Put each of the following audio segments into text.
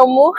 Тому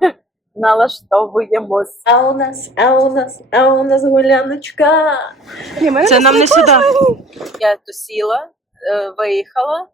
налаштовуємось. А у нас, а у нас, а у нас гуляночка. Це нам не сюди. Я то сіла, е, виїхала,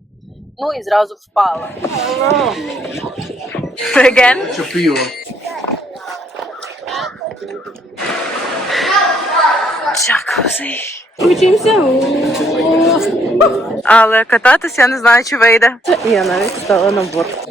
ну і зразу впала. Again? Що пиво? Джакузі. Включимося. Але кататися я не знаю, чи вийде. Я навіть стала на борт.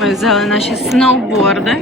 Ми взяли наші сноуборди.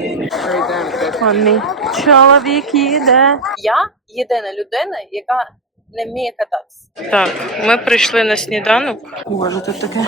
Мій чоловік їде. Я єдина людина, яка не вміє кататися. Так, ми прийшли на сніданок. Боже, тут таке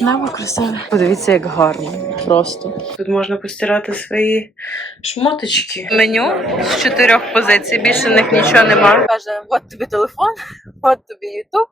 небо красиве. Подивіться, як гарно. Просто. Тут можна постирати свої шмоточки. Меню з чотирьох позицій. Більше в них нічого нема. Каже, от тобі телефон, от тобі Ютуб.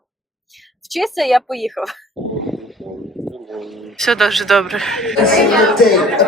Вчися, я поїхав. Все дуже добре.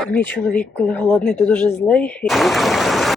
Мій чоловік, коли голодний, то дуже злий.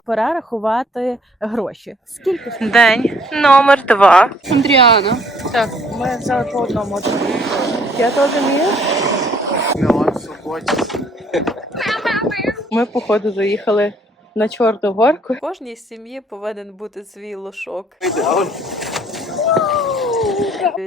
Пора рахувати гроші. Скільки ж? День номер два. Андріана. Так, ми взяли по одному. Я теж вмію. Мілан суботі. Ми, походу, заїхали на Чорну горку. В кожній сім'ї повинен бути свій лошок.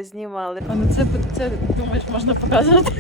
Знімали. А ну це, це думаєш, можна показувати?